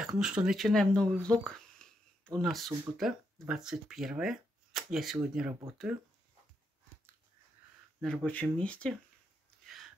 Так, ну что, начинаем новый влог. У нас суббота, 21 Я сегодня работаю на рабочем месте.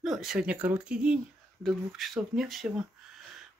Ну, сегодня короткий день, до двух часов дня всего.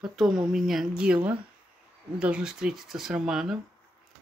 Потом у меня дело. Мы должны встретиться с Романом,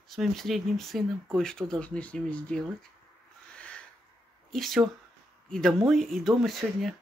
с моим средним сыном. Кое-что должны с ними сделать. И все. И домой, и дома сегодня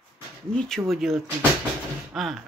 ничего делать не буду. А,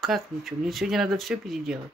как ничего? Мне сегодня надо все переделать.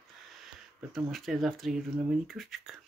Потому что я завтра еду на маникюрчик.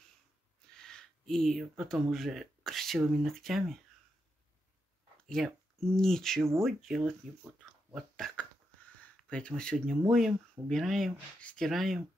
И потом уже красивыми ногтями я ничего делать не буду. Вот так. Поэтому сегодня моем, убираем, стираем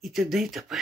и т.д. и т.п.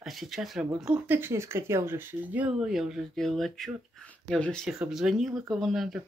А сейчас работаю. Ну, точнее сказать, я уже все сделала, я уже сделала отчет, я уже всех обзвонила, кого надо.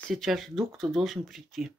Сейчас жду, кто должен прийти.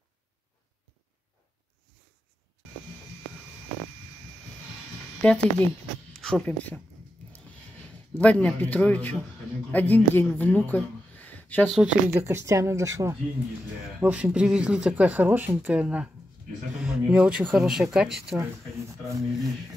Пятый день шопимся. Два дня Петровичу, один день внука. Сейчас очередь до Костяна дошла. В общем, привезли такая хорошенькая она. У нее очень хорошее качество.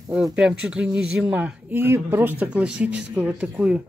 Э, прям чуть ли не зима. И просто классическую вот такую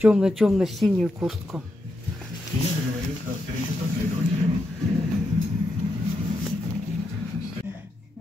темно-темно-синюю куртку.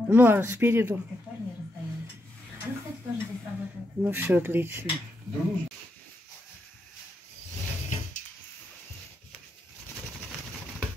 Ну, а спереду? Ну, все отлично.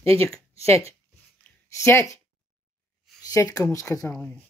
Эдик, сядь. Сядь. Сядь, кому сказала я.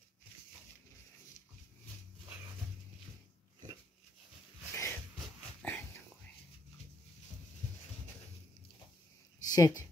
Сядь.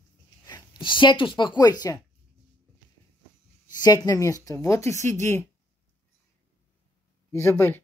Сядь, успокойся. Сядь на место. Вот и сиди. Изабель.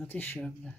Вот еще одна.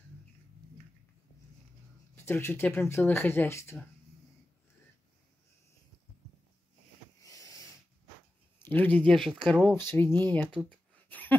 Петрович, у тебя прям целое хозяйство. Люди держат коров, свиней, а тут...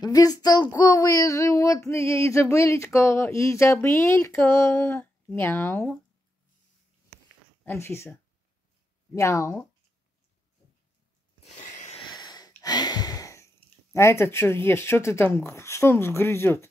Бестолковые животные. Изабелечка, Изабелька. Мяу. Анфиса. Мяу. А этот что ест? Что ты там, что он грызет?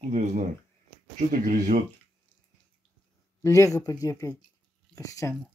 Куда я знаю? Что-то грызет. Лего поди опять. Костяна.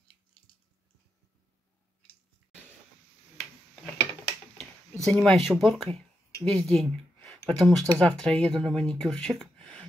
Занимаюсь уборкой весь день, потому что завтра я еду на маникюрчик.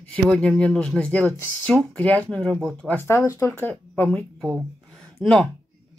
Сегодня мне нужно сделать всю грязную работу. Осталось только помыть пол. Но,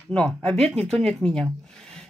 но, обед никто не отменял.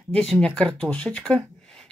Здесь у меня картошечка,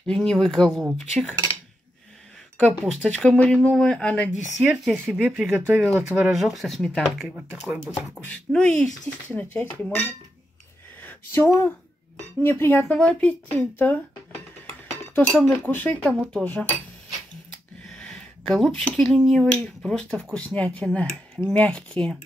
ленивый голубчик, капусточка мариновая, а на десерт я себе приготовила творожок со сметанкой. Вот такой буду кушать. Ну и, естественно, чай с лимоном. Все. Мне приятного аппетита. Кто со мной кушает, тому тоже. Голубчики ленивые, просто вкуснятина. Мягкие.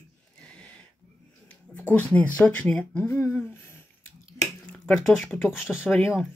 Вкусные, сочные. М -м -м. Картошку только что сварила.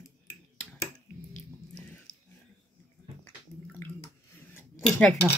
Вкуснятина.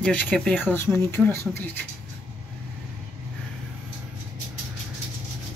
Девочки, я приехала с маникюра, смотрите.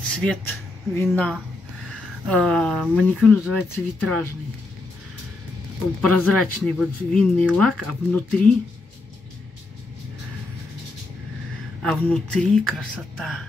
Цвет вина. А, маникюр называется витражный. Прозрачный вот винный лак, а внутри а внутри красота.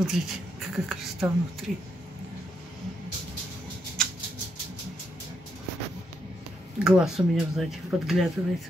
Смотрите, какая красота внутри. Глаз у меня сзади подглядывает.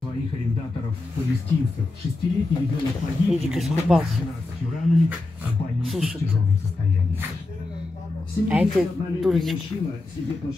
своих арендаторов палестинцев. Шестилетний ребенок погиб, Эдик искупался. с 12 ранами сушит. А эти дурочки,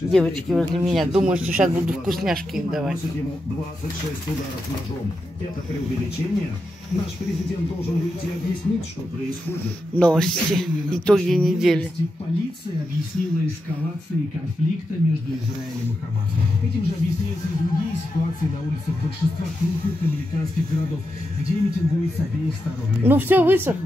девочки возле меня, думают, что сейчас буду вкусняшки им давать. 26 ударов ножом. Это преувеличение? Наш президент должен выйти и объяснить, что происходит. Новости. Итоги недели. Полиция объяснила эскалацией конфликта между Израилем и Хамасом. Этим же объясняются и другие ситуации на улицах большинства крупных американских городов, где митингуют с обеих сторон. Ну все, высох.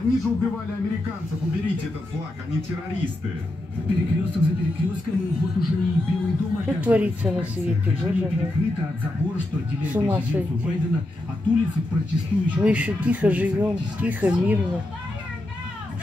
Они же убивали американцев. Уберите этот флаг, они террористы. Перекресток за перекрестком, и вот уже и Белый дом Что творится на свете, боже мой. от забора, что отделяет С ума сойти. Байдена от улицы протестующих. Мы еще тихо живем, тихо, мирно.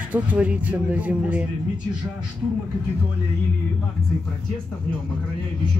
Что творится на земле? Мятежа, штурма Капитолия или акции протеста в нем охраняют еще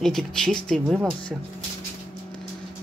Эдик чистый вымылся.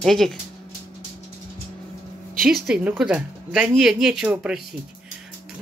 Эдик, чистый? Ну куда? Да не, нечего просить.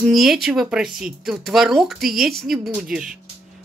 Нечего просить. Творог ты есть не будешь.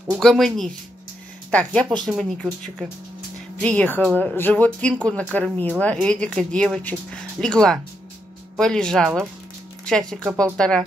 Угомонись. Так, я после маникюрчика приехала, животинку накормила, Эдика, девочек. Легла, полежала часика полтора.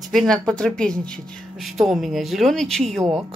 Теперь надо потрапезничать. Что у меня? Зеленый чаек.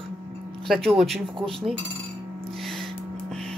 Кстати, очень вкусный.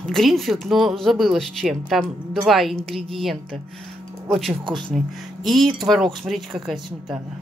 Гринфилд, но забыла с чем. Там два ингредиента. Очень вкусный. И творог. Смотрите, какая сметана.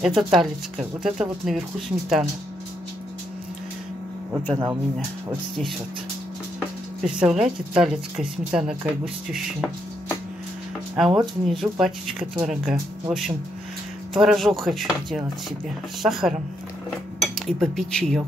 Это талицкая. Вот это вот наверху сметана. Вот она у меня. Вот здесь вот. Представляете, талицкая сметана какая густющая. А вот внизу пачечка творога. В общем, творожок хочу сделать себе с сахаром и попить чаек.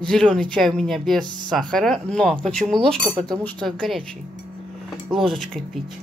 Зеленый чай у меня без сахара. Но почему ложка? Потому что горячий. Ложечкой пить.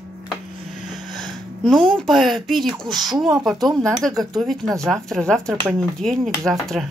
Ну, перекушу, а потом надо готовить на завтра. Завтра понедельник, завтра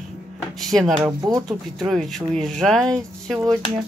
все на работу. Петрович уезжает сегодня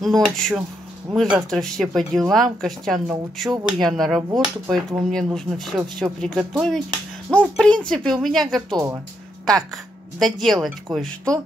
ночью. Мы завтра все по делам, Костян на учебу, я на работу, поэтому мне нужно все-все приготовить. Ну, в принципе, у меня готово. Так, доделать кое-что.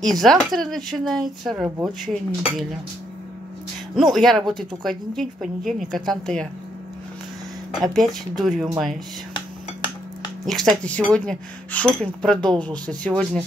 И завтра начинается рабочая неделя. Ну, я работаю только один день, в понедельник, а там-то я опять дурью маюсь. И, кстати, сегодня шопинг продолжился. Сегодня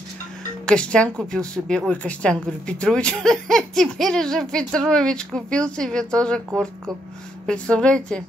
Костян купил себе... Ой, Костян, говорю, Петрович. Теперь уже Петрович купил себе тоже куртку. Представляете?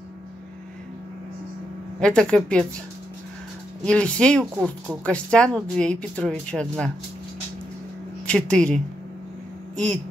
Это капец. Елисею куртку, Костяну две и Петровичу одна. Четыре. И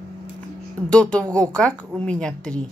до того, как у меня три.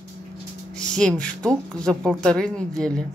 Семь штук за полторы недели.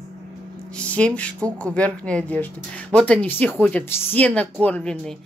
Семь штук верхней одежды. Вот они все ходят, все накормленные.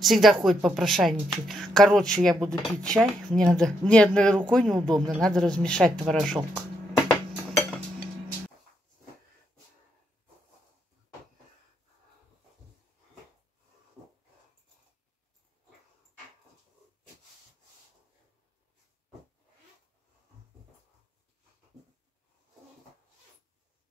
Всегда ходят попрошайничать. Короче, я буду пить чай. Мне надо, мне одной рукой неудобно, надо размешать творожок.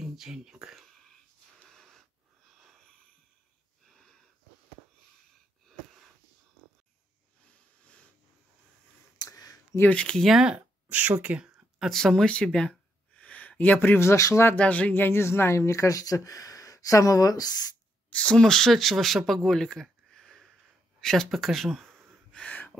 Понедельник. Девочки, я в шоке от самой себя. Я превзошла даже, я не знаю, мне кажется, самого сумасшедшего шопоголика. Сейчас покажу.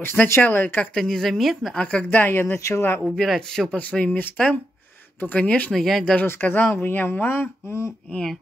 Сначала как-то незаметно, а когда я начала убирать все по своим местам, то, конечно, я даже сказала бы, я ма... м, э».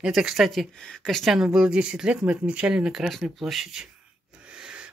Это, кстати, Костяну было 10 лет, мы отмечали на Красной площади.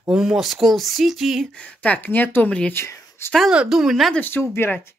У Москол-Сити. Так, не о том речь. Стала, думаю, надо все убирать.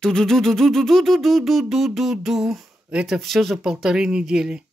Ду-ду-ду-ду-ду-ду-ду-ду-ду-ду-ду. Это все за полторы недели.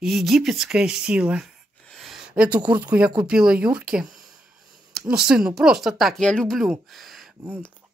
Египетская сила. Эту куртку я купила Юрке. Ну, сыну, просто так, я люблю.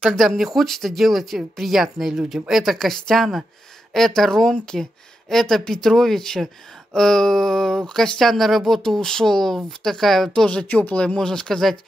Когда мне хочется делать приятное людям. Это Костяна, это Ромки, это Петровича. Э, Костян на работу ушел в такая тоже теплая, можно сказать,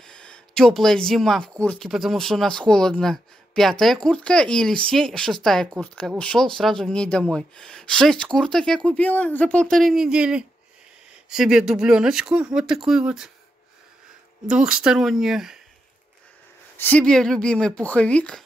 теплая зима в куртке, потому что у нас холодно. Пятая куртка и Елисей шестая куртка. Ушел сразу в ней домой. Шесть курток я купила за полторы недели. Себе дубленочку вот такую вот двухстороннюю. Себе любимый пуховик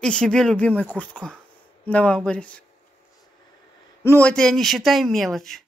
и себе любимую куртку. Давай, Борис. Ну, это я не считаю мелочь.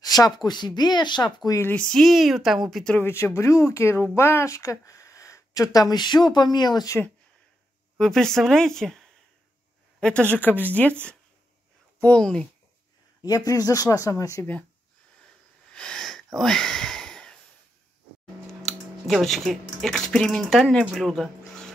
Шапку себе, шапку Елисею, там у Петровича брюки, рубашка, что там еще по мелочи. Вы представляете? Это же кобздец полный. Я превзошла сама себя. Ой. Девочки, экспериментальное блюдо.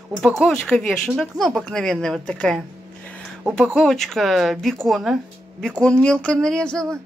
Упаковочка вешенок, ну, обыкновенная вот такая. Упаковочка бекона. Бекон мелко нарезала.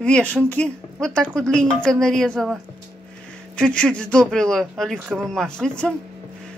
Вешенки вот так вот длинненько нарезала. Чуть-чуть сдобрила оливковым маслицем.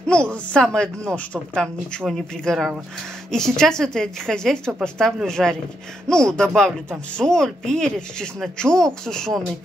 Ну, самое дно, чтобы там ничего не пригорало. И сейчас это хозяйство поставлю жарить. Ну, добавлю там соль, перец, чесночок сушеный.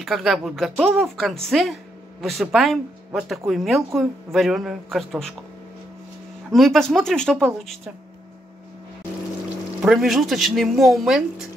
И когда будет готово, в конце высыпаем вот такую мелкую вареную картошку. Ну и посмотрим, что получится. Промежуточный момент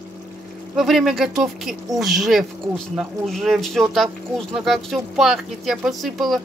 во время готовки уже вкусно, уже все так вкусно, как все пахнет. Я посыпала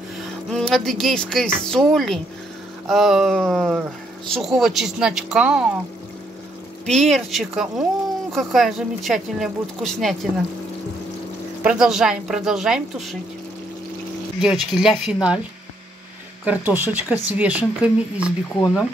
адыгейской соли, э, сухого чесночка, перчика. О, какая замечательная будет вкуснятина. Продолжаем, продолжаем тушить. Девочки, ля финаль. Картошечка с вешенками и с беконом.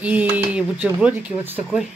И бутербродики вот с такой,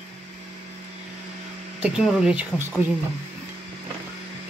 таким рулетиком с куриным.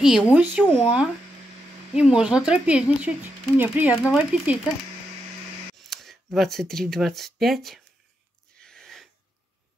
И усё. И можно трапезничать. Мне приятного аппетита. 23-25.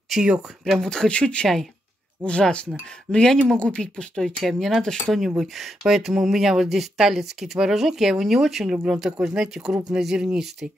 Чаек. Прям вот хочу чай. Ужасно. Но я не могу пить пустой чай. Мне надо что-нибудь. Поэтому у меня вот здесь талецкий творожок. Я его не очень люблю. Он такой, знаете, крупнозернистый.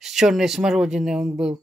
С черной смородиной он был.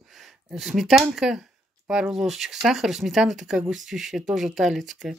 Сметанка, пару ложечек сахара. Сметана такая густющая, тоже талецкая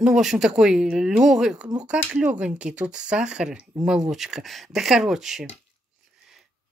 ну, в общем, такой легонький, ну, как легонький, тут сахар и молочка. Да, короче,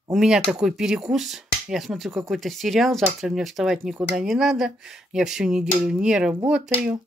у меня такой перекус. Я смотрю какой-то сериал, завтра мне вставать никуда не надо. Я всю неделю не работаю.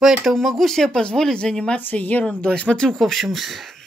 Поэтому могу себе позволить заниматься ерундой. Смотрю, в общем,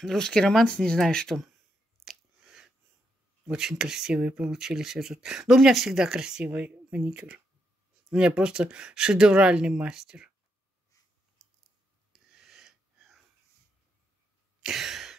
русский романс, не знаю что. Очень красивые получились этот. Но у меня всегда красивый маникюр. У меня просто шедевральный мастер.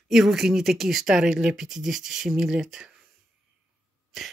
И руки не такие старые для 57 лет.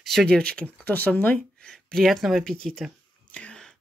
Все, девочки, кто со мной, приятного аппетита.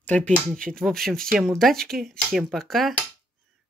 Трапезничать. В общем, всем удачки, всем пока.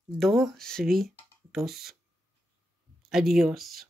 До свидос. Адьос.